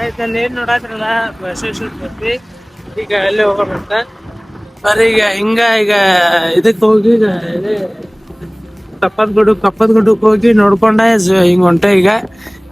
ಆಯ್ತಲ್ಲಿ ಏನ್ ನೋಡಾತ್ರಲ್ಲ ಬಸವೇಶ್ವರ ಮೂರ್ತಿ. ಈಗ ಅಲ್ಲಿ ಹೋಗೋಣಂತ? ಬರ್ರಿ ಈಗ ಹಿಂಗ ಈಗ ಇದಕ್ಕೆ ಹೋಗಿ ಈಗ ಕಪ್ಪದ ಗುಡ್ಡ ಕಪ್ಪದ ಗುಡ್ಡಕ್ಕೆ ಹೋಗಿ ನೋಡ್ಕೊಂಡ ಹಿಂಗ ಹೊಂಟ ಈಗ.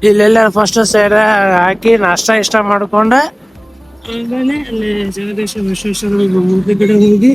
ಇಲ್ಲೆಲ್ಲ ಫಸ್ಟ್ ಸೈಡ ಹಾಕಿ ನಾಷ್ಟ ಇಷ್ಟ ಮಾಡ್ಕೊಂಡ ಆಮೇಲೆ ಅಲ್ಲಿ ಜಗದೀಶ ವಿಶ್ವೇಶ್ವರ ಮೂರ್ತಿ ಕಡೆ ಹೋಗಿ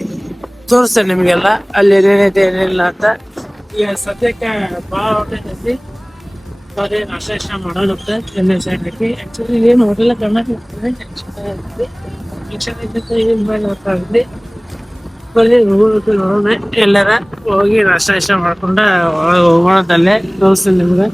ತೋರಿಸ್ತೇನೆ ನಿಮಗೆಲ್ಲ. ಅಲ್ಲಿ ಏನೇನೈತೆ ಏನಿಲ್ಲ ಅಂತ. ಈಗ ಸದ್ಯಕ್ಕೆ ಭಾಳ ಹೊಟ್ಟೈತಿ ಬರೀ ನಾಷ್ಟ ಮಾಡೋಣಂತ ಎಣ್ಣೆ ಸೈಡ್ ಹಾಕಿ ಆ್ಯಕ್ಚುಲಿ ಏನು ಹೋಟೆಲ್ ಕರ್ನಾಟಕ ಏನು ಬೇಡ ಗೊತ್ತಾಗಲಿ ಬರೀ ಹೋಗೋದು ನೋಡೋಣ ಎಲ್ಲಾರ ಹೋಗಿ ನಾಷ್ಟ ಮಾಡ್ಕೊಂಡ ಹೋಗೋಣದಲ್ಲೇ ತೋರಿಸ್ತೀನಿ ನಿಮ್ಗೆ.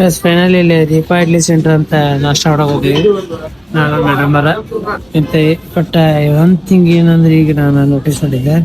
ಬಸ್ ಫೈನಲ್ ಇಲ್ಲಿ ದೀಪಾ ಇಡ್ಲಿ ಸೆಂಟರ್ ಅಂತ ನಾಷ್ಟ ಮಾಡಕ್ ಹೋದ್ವಿ ನಾನು ಮೇಡಮ್ ಬರ ಎಂತ ಬಟ್ ಒಂದ್ ಥಿಂಗ್ ಏನಂದ್ರೆ ಈಗ ನಾನು ನೋಟಿಸ್ ಮಾಡಿದ್ದೆ.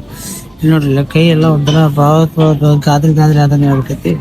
ನೋಡ್ರಿಲ್ಲ ಕೈ ಎಲ್ಲ ಒಂಥರ ಭಾವ ಗಾದ್ರಿ ಗಾದ್ರಿ ಅದನ್ನ ಹೇಳ್ತೈತಿ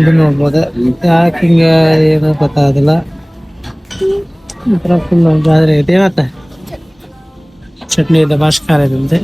ಇದು ನೋಡ್ಬೋದು. ಯಾಕೆ ಹಿಂಗ ಏನೋ ಗೊತ್ತಾಗೋದಿಲ್ಲ. ಒಂಥರ ಫುಲ್ ಗಾದ್ರಿ ಐತಿ ಮತ್ತೆ ಚಟ್ನಿ ಇದೆ ಭಾಷೆ ಖಾರ ಇದಂತೆ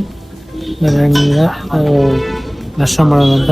ನಾಷ್ಟ ಮಾಡೋದಂತ.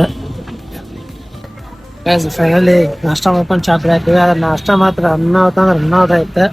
ಫೈನಲಿ ನಾಷ್ಟ ಮಾಡ್ಕೊಂಡು ಚಾಪ್ ಹಾಕಿವಿ ಅದ್ರ ನಾಷ್ಟ ಮಾತ್ರ ಅನ್ನ ಅಂತಂದ್ರೆ ಔಟ್ ಆಯ್ತು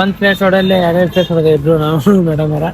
ಒಂದ್ ಪ್ಲೇಸ್ ಹೊಡೆಯಲ್ಲಿ ಎರಡೆರಡು ಪ್ಲೇಸ್ ಹೊಡೆದ ಇದ್ರು ನಾವು ಮೇಡಮ್ ಅವರ.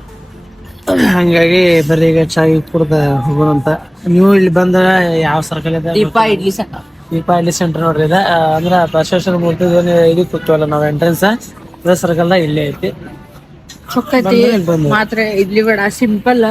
ಹಂಗಾಗಿ ಬರೀ ಈಗ ಚಾಗಿ ಕುಡ್ದ ಹೋಗೋಣಂತ ನೀವು ಇಲ್ಲಿ ಬಂದ ಯಾವ ಸರ್ಕಲ್ ಇದೆ? ದೀಪ ಇಡ್ಲಿ ದೀಪ ಇಲ್ಲಿ ಸೆಂಟರ್ ನೋಡ್ರಿ ಇದೆ. ಅಂದ್ರೆ ಅಂದ್ರ ಬಸವೇಶ್ವರ ಮೂರ್ತಿ ಇದು ಕೂತ್ವಲ್ಲ ನಾವು ಎಂಟ್ರೆನ್ಸ್ ಇದೇ ಸರ್ಕಲ್ ಇಲ್ಲೇ ಐತಿ. ಚೊಕ್ಕೈತಿ ಮಾತ್ರ idli vada simple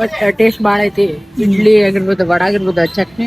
but taste ಬಾಳ ಐತಿ. ಇಡ್ಲಿ ಆಗಿರ್ಬೋದು ವಡ ಆಗಿರ್ಬೋದು ಚಟ್ನಿ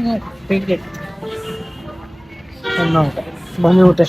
ಸಣ್ಣ ಊಟ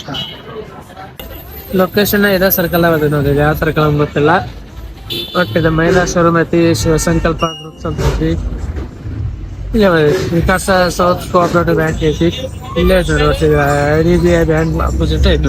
ಲೊಕೇಶನ್ ಇದೇ ಸರ್ಕಲ್ ಆಗೋದು ನೋಡಿ ಯಾವ ಸರ್ಕಲ್ ಅಂತ ಗೊತ್ತಿಲ್ಲ. ಬಟ್ ಇದು ಮಹಿಳಾ ಶೋರೂಮ್ ಐತಿ ಶಿವಸಂಕಲ್ಪ ಗ್ರೂಪ್ಸ್ ಅಂತ ಐತಿ. ಇಲ್ಲೇ ವಿಕಾಸ ಸೌತ್ ಕೋಆಪರೇಟಿವ್ ಬ್ಯಾಂಕ್ ಐತಿ. ಇಲ್ಲೇ ಐತಿ ನೋಡಿ I B I bank opposite ಐತಿ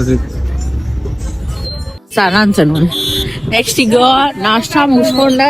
ನೋಡಿ ನೆಕ್ಸ್ಟ್ ಈಗ ನಾಷ್ಟ ಮುಗಿಸ್ಕೊಂಡ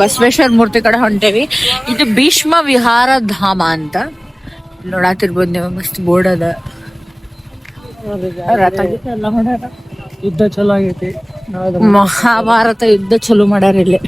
ಬಸವೇಶ್ವರ ಮೂರ್ತಿ ಕಡೆ ಹೊಂಟೇವಿ. ಇದು ಭೀಷ್ಮ ವಿಹಾರ ಧಾಮ ಅಂತ. ನೋಡಾತಿರ್ಬೋದು ನೀವು, ಮಸ್ತ್ ಬೋರ್ಡ್ ಅದ ರಥ ಗಿಥ ಎಲ್ಲ ಮಾಡ್ಯಾರ. ಯುದ್ಧ ಚಲೋ ಆಗೈತಿ ಮಹಾಭಾರತ ಯುದ್ಧ ಚಲೋ ಮಾಡ್ಯಾರ ಇಲ್ಲಿ.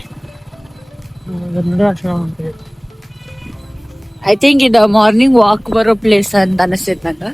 ಐ ಥಿಂಕ್ ಇದು ಮಾರ್ನಿಂಗ್ ವಾಕ್ ಬರೋ ಪ್ಲೇಸ್ ಅಂತ ಅನಿಸ್ತೈತೆ ನಂಗೆ.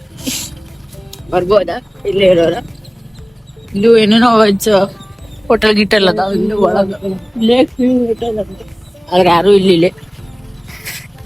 ಬರ್ಬೋದ? ಇಲ್ಲೇ ಇರೋರ ಇದು ಏನೇನೋ ವೆಜ್ ಹೋಟೆಲ್ ಗಿಟೆಲ್ ಅದಾವ ಇಲ್ಲಿ ಒಳಗ. ಲೇಕ್ ವ್ಯೂ ಹೋಟೆಲ್ ಅಂತ ಆದ್ರೆ ಯಾರು ಇಲ್ಲಿ ಇಲ್ಲೇ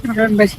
ನೋಡೋಣ ಬಸ್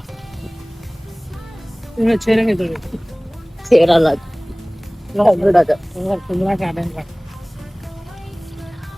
ಸೇರಲ್ಲ ಅದು.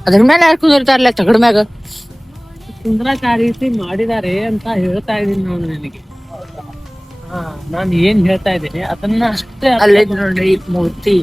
ಅದ್ರ ಮೇಲೆ ಯಾರು ಕುಂದಿರ್ತಾರಲ್ಲ ತಗಡ ಮ್ಯಾಗ ಕುಂದ್ರಾಕ ಆ ರೀತಿ ಮಾಡಿದಾರೆ ಅಂತ ಹೇಳ್ತಾ ಇದೀನಿ ನಾನು ನನಗೆ. ಹಾ ನಾನು ಏನ್ ಹೇಳ್ತಾ ಇದ್ದೀನಿ ಅದನ್ನ ಅಷ್ಟೇ ಅಲ್ಲೇ ನೋಡ್ರಿ ಮೂರ್ತಿ.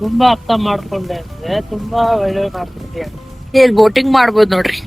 ತುಂಬಾ ಅರ್ಥ ಮಾಡ್ಕೊಂಡೆ ಅಂದ್ರೆ ತುಂಬಾ ಒಳ್ಳೆ ಮಾಡ್ತಿದ್ದೆ ಏನ್ ಬೋಟಿಂಗ್ ಮಾಡ್ಬೋದು ನೋಡ್ರಿ.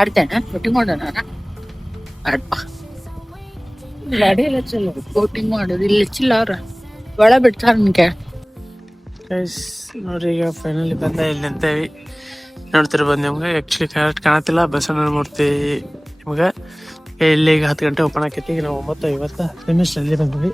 ಆಡ್ತೇನೆ ಬೋಟಿಂಗ್ ಮಾಡೋಣ? ಆಡ್ಪಾ ಗಾಡಿ ಎಲ್ಲ ಚಲೋ. ಬೋಟಿಂಗ್ ಮಾಡೋದು ಇಲ್ಲಿ ಚಿಲ್ಲ ಅವ್ರ. ಒಳ ಬಿಡ್ತಾರ ನಿನ್ಗೆ ಗೈಸ್ ನೋಡ್ರಿ ಈಗ ಫೈನಲಿ ಬಂದ ಇಲ್ಲಿ ನಿಂತೇವಿ ಬಂದೆ ನಿಮ್ಗೆ. ಆ್ಯಕ್ಚುಲಿ ಕರೆಕ್ಟ್ ಕಾಣತಿಲ್ಲ ಬಸವಣ್ಣ ಮೂರ್ತಿ ನಿಮ್ಗೆ. ಇಲ್ಲಿ ಈಗ ಹತ್ತು ಗಂಟೆ ಓಪನ್ ಆಕೈತಿ ಈಗ ನಾವು ಒಂಬತ್ತು ಐವತ್ತು ನಿಮಿಷ ಅಲ್ಲಿ ಬಂದ್ವಿ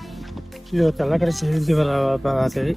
ಇವತ್ತು ಎಲ್ಲ ಕಡೆ ಬರ ಬರತ್ತೀವಿ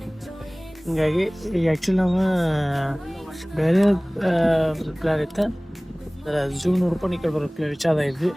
ಹಿಂಗಾಗಿ ಈಗ ಆ್ಯಕ್ಚುಲಿ ನಾವು ಬೇರೆ ಪ್ಲ್ಯಾನ್ ಇತ್ತು. ಜೂನ್ ನೋಡ್ಕೊಂಡು ಈ ಕಡೆ ಬರೋ ಪ್ಲೇ ವಿಚಾರ ಇದ್ವಿ.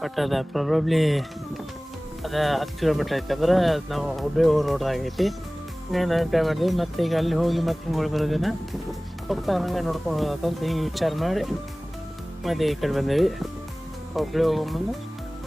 ಬಟ್ ಅದ ಪ್ರಾಬಬ್ಲಿ ಅದ ಹತ್ತು ಕಿಲೋಮೀಟರ್ ಐತೆ ಅಂದ್ರೆ ನಾವು ಹುಬ್ಬಳ್ಳಿ ಹೋಗಿ ರೋಡ್ದಾಗೈತಿ ಇನ್ನೇನು ಟ್ರೈ ಮಾಡಿದ್ವಿ ಮತ್ತೆ ಈಗ ಅಲ್ಲಿ ಹೋಗಿ ಮತ್ತೆ ಹಿಂಗೆ ಬರೋದಿನ ಹೋಗ್ತಾ ಹಂಗೆ ನೋಡ್ಕೊಂಡು ಹೋದಂತ ಹಿಂಗೆ ವಿಚಾರ ಮಾಡಿ ಮತ್ತೆ ಈ ಕಡೆ ಬಂದೇವಿ ಹುಬ್ಬಳ್ಳಿ ಹೋಗೋ ಮುಂದೆ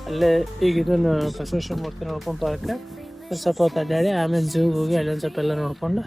ಅಲ್ಲೇ ಈಗ ಇದನ್ನು ಬಸವೇಶ್ವರ ಮೂರ್ತಿ ನೋಡ್ಕೊಂಡು ಪಾರ್ಕೆ ಸ್ವಲ್ಪ ಹೊತ್ತು ಅಡ್ಡಾಡಿ ಆಮೇಲೆ ಜೂಗೆ ಹೋಗಿ ಅಲ್ಲೊಂದು ಸ್ವಲ್ಪ ಎಲ್ಲ ನೋಡ್ಕೊಂಡು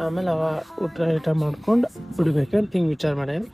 ಆಮೇಲೆ ಅವ ಊಟ ಊಟ ಮಾಡ್ಕೊಂಡು ಬಿಡ್ಬೇಕಂತ ಹಿಂಗೆ ವಿಚಾರ ಮಾಡೇವಿ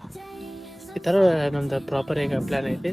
ಈ ಥರ ನಮ್ದು ಪ್ರಾಪರ್ ಈಗ ಪ್ಲ್ಯಾನ್ ಐತಿ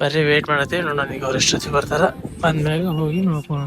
ಬರ್ರಿ ವೇಟ್ ಮಾಡತ್ತೀವಿ. ನೋಡೋಣ ಈಗ ಅವ್ರು ಎಷ್ಟೊತ್ತಿಗೆ ಬರ್ತಾರ. ಬಂದ್ಮೇಲೆ ಹೋಗಿ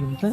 ಅಂತ.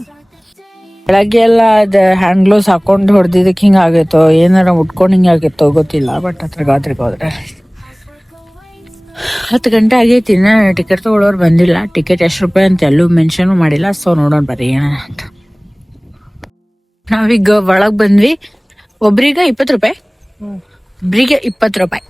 ಬೆಳಗ್ಗೆ ಎಲ್ಲ ಅದ ಹ್ಯಾಂಡ್ ಗ್ಲೋಸ್ ಹಾಕೊಂಡು ಹೊಡೆದಿದ್ದಕ್ಕೆ ಹಿಂಗೆ ಆಗೈತೋ ಏನಾರ ಉಟ್ಕೊಂಡು ಹಿಂಗೆ ಆಗೈತೋ ಗೊತ್ತಿಲ್ಲ ಬಟ್ ಹತ್ರ ಗಾತ್ರಿಗೆ ಹೋದ್ರೆ. ಹತ್ತು ಗಂಟೆ ಆಗೈತಿ ಇನ್ನ ಟಿಕೆಟ್ ತಗೊಳ್ಳೋರು ಬಂದಿಲ್ಲ. ಟಿಕೆಟ್ ಎಷ್ಟು ರೂಪಾಯಿ ಅಂತ ಎಲ್ಲೂ ಮೆನ್ಷನ್ ಮಾಡಿಲ್ಲ ಸೊ ನೋಡೋಣ ಬರ್ರಿ ಏನ ಅಂತ. ನಾವೀಗ ಒಳಗೆ ಬಂದ್ವಿ. ಒಬ್ರಿಗ ಇಪ್ಪತ್ತು ರೂಪಾಯಿ ಒಬ್ರಿಗೆ ಇಪ್ಪತ್ತು ರೂಪಾಯಿ.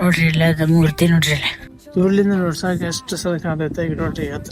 ನೋಡ್ರಿ ಇಲ್ಲ, ಅದ ಮೂರ್ತಿ ನೋಡ್ರಿ ಇಲ್ಲ. ದೂರದಿಂದ ನೋಡ್ಸಾಕ ಎಷ್ಟು ಸಲ ಕಾಣತೈತೆ ಈಗ ನೋಡ್ರಿ is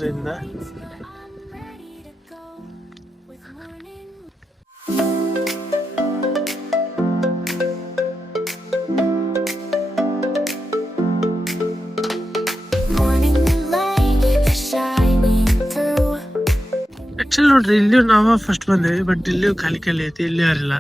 ಆಕ್ಚುಲಿ ನೋಡ್ರಿ, ಇಲ್ಲಿಯೂ ನಾವ ಫಸ್ಟ್ ಬಂದೇವಿ ಬಟ್ ಇಲ್ಲಿಯೂ ಖಾಲಿ ಖಾಲಿ ಐತಿ ಇಲ್ಲಿ ಯಾರಿಲ್ಲ.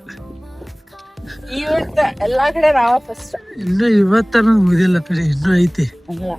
ಇವತ್ತ ಎಲ್ಲಾ ಕಡೆ ನಾವ ಫಸ್ಟ್ ಇನ್ನು ಇವತ್ತ ಮುಗಿದಿಲ್ಲ ಕಡೆ ಇನ್ನೂ ಐತಿ. ಅಲ್ಲ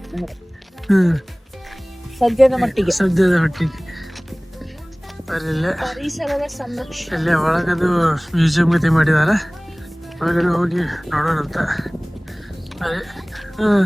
ಹ್ಮ್. ಸದ್ಯದ ಮಟ್ಟಿಗೆ. ಸದ್ಯದ ಮಟ್ಟಿಗೆ. ಬರಿಲ್ಲ ಪರಿಸರದ ಸಂರಕ್ಷಣೆ. ಇಲ್ಲೇ ಒಳಗದು ಮ್ಯೂಸಿಯಂ ಗತಿ ಮಾಡಿದಾರ. ಒಳಗಡೆ ಹೋಗಿ ನೋಡೋಣ ಅಂತ ಅದೇ ಹ್ಮ್.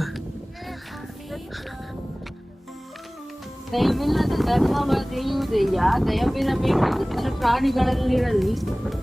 ದಯವಿಲ್ಲದ ಧರ್ಮವ ದೇಯುವುದಯ್ಯ ದಯವಿರಬೇಕು ಇತರ ಪ್ರಾಣಿಗಳಲ್ಲಿರಲಿ.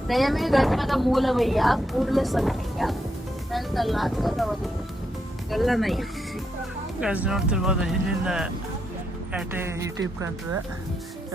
ದಯವೇ ಧರ್ಮದ ಮೂಲವಯ್ಯ ಕೂಡಲ ಸಂಖ್ಯೆಯ ನಂತಲ್ಲ ಎಲ್ಲನಯ್ಯ. ನೋಡ್ತಿರ್ಬೋದು ಹಿಂದಿಂದ ಕ್ಯಾಟೆ ಯೂಟ್ಯೂಬ್ ಕಾಣ್ತದೆ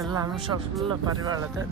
ಎಲ್ಲ ಅಂಶ ಫುಲ್ ಪರಿವಾಳತೆ.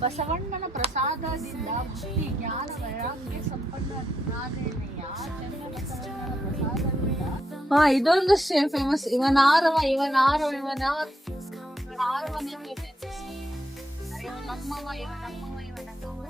ಬಸವಣ್ಣನ ಪ್ರಸಾದದಿಂದ ಭಕ್ತಿ ಜ್ಞಾನ ವೈರಾಗ್ಯ ಸಂಪನ್ನ ಹಾ ಇದೊಂದು ಫೇಮಸ್ ಇವನಾರವ ಇವನಾರವ ಇವನ್ ಇವನಾರವ ನಮ್ಮವ ಇವ ನಮ್ಮವ ಇವ ನಮ್ಮವ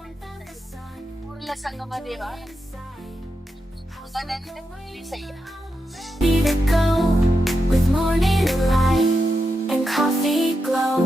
ಇವನ್ ಸಂಗಮ ದೇವ. ಕುಳ್ಳಿಸಯ್ಯ Ready to go with morning light. Coffee glow.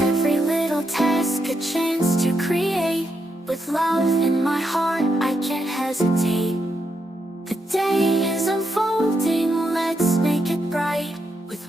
Every little task a chance to create. With love in my heart, I can't hesitate. The day is unfolding,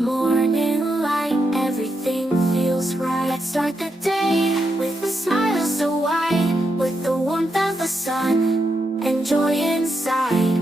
morning light, everything feels right. Let's start the day with a smile so wide. With the warmth of the sun and joy inside.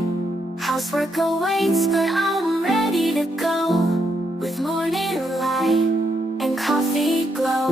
Housework awaits, but I'm ready to go. With morning light and coffee glow.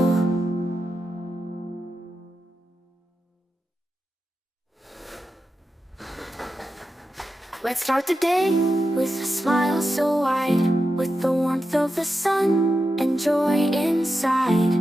Let's start the day with a smile so wide, with the warmth of the sun and joy inside.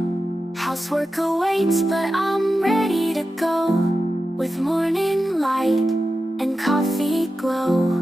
Housework awaits, but I'm ready to go with morning light and coffee glow.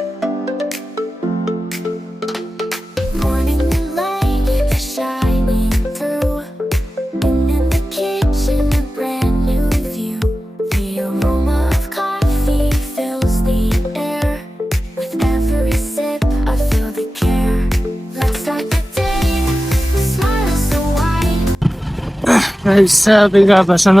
Guys ಈಗ ಬಸವನ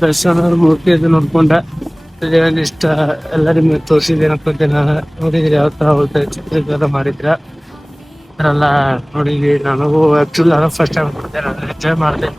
ಬಸವನವ್ರ ಮೂರ್ತಿ ಅದು ನೋಡ್ಕೊಂಡ ಇಷ್ಟ ಎಲ್ಲ ನಿಮ್ಗೆ ತೋರಿಸಿದ್ದೇನಪ್ಪ ಅಂತ ನಾನು ನೋಡಿದ್ರಿ ಯಾವ ಥರ ಹೋಗ್ತಾ ಚಿತ್ರೀಕರಣ ಮಾಡಿದ್ರ. ಅದರೆಲ್ಲ ನೋಡಿದ್ವಿ ನನಗೂ ಆ್ಯಕ್ಚುಲಿ ನಾನು ಫಸ್ಟ್ ಟೈಮ್ ನೋಡಿದೆ. ನಾನು ಎಂಜಾಯ್ ಮಾಡಿದೆ.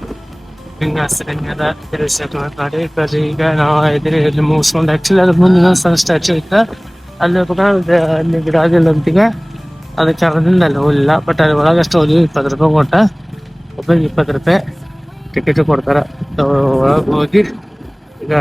ಹಿಂಗೆ ಹಿಂಗೆಲ್ಲ ತಿರುಗಿಸಕ್ಕೆ ಮಾಡಿ. ಬರೀ ಈಗ ನಾವು ಇದ್ರೆ ಇಲ್ಲಿ ಮುಗಿಸ್ಕೊಂಡು ಆ್ಯಕ್ಚುಲಿ ಅದ್ರ ಮುಂದಿನ ಸಲ ಸ್ಟ್ಯಾಚು ಇತ್ತು. ಅಲ್ಲಿ ಹೋಗ್ಬೇಕಾದ್ರೆ ಅಲ್ಲಿ ಗಿಡ ಆಗಿಲ್ಲ ಅಂತೀಗ ಅದಕ್ಕೆ ಅರ್ಧದಿಂದ ಅಲ್ಲಿ ಹೋಗಲಿಲ್ಲ. ಬಟ್ ಅಲ್ಲಿ ಒಳಗಷ್ಟು ಹೋದ್ವಿ, ಇಪ್ಪತ್ತು ರೂಪಾಯಿ ಕೊಟ್ಟ. ಒಬ್ಬರಿಗೆ ಇಪ್ಪತ್ತು ರೂಪಾಯಿ. ಟಿಕೆಟ್ ಕೊಡ್ತಾರೆ. ಹೋಗಿ ಈಗ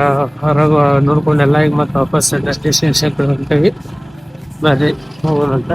ಹೊರಗೆ ನೋಡ್ಕೊಂಡೆಲ್ಲ ಈಗ ಮತ್ತೆ ವಾಪಸ್ ಡೆಸ್ಟಿನೇಷನ್ ಬರ್ರಿ ಹೋಗೋಣ ಅಂತ